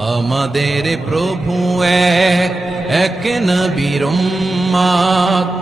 আমাদের প্রভু এক এক নবীর উম্মাদ।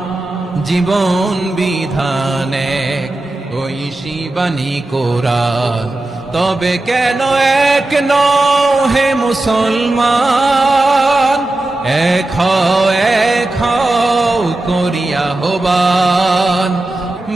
জীবন বিধান এক, ওই শিবানী কোরআন। তবে কেন এক নও হে মুসলমান? এক এক করিয়া হবান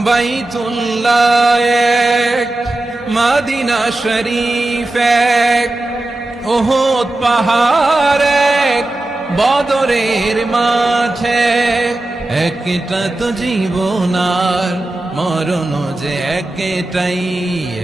বাইতুল্লাহ এক, মাদিনা শরীফ এক ওহদ পাহাড় এক বদরের মাঝে। একটা তো জীবনার মরণ যে একটাই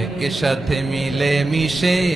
এক সাথে মিলে মিশে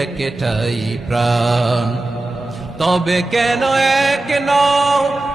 একটাই প্রাণ। তবে কেন এক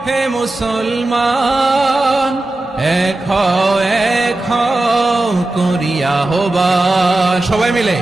হে মুসলমান? এক হও এক হও করিয়া হবা সবাই মিলে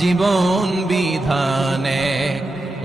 জীবন বিধানে,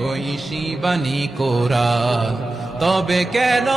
ওই শিবানী কোরআন তবে কেন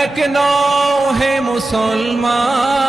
এক নও হে মুসলমান?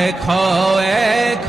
এক হও, এক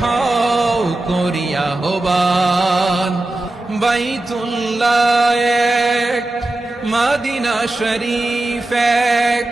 করিয়া হবান বাইতুল্লাহ এক, মাদিনা শরীফ এক,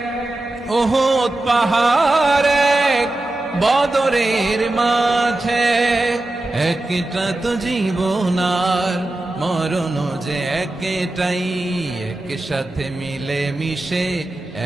ওহদ পাহাড় এক, বদরের মাঝে একটা তো জীবনার মরণ যে একটাই এক সাথে মিলে মিশে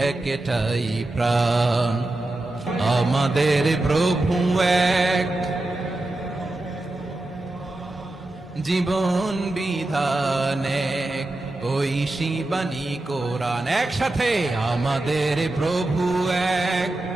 একটাই প্রাণ। আমাদের প্রভু এক। জীবন বিধানে ওই শিবানী কোরআন একসাথে আমাদের প্রভু এক।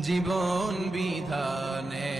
জীবন বিধানে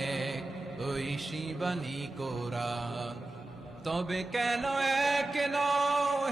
ওই শিবানী কোরআন তবে কেন এক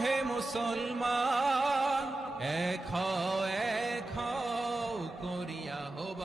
হে মুসলমান? এক এক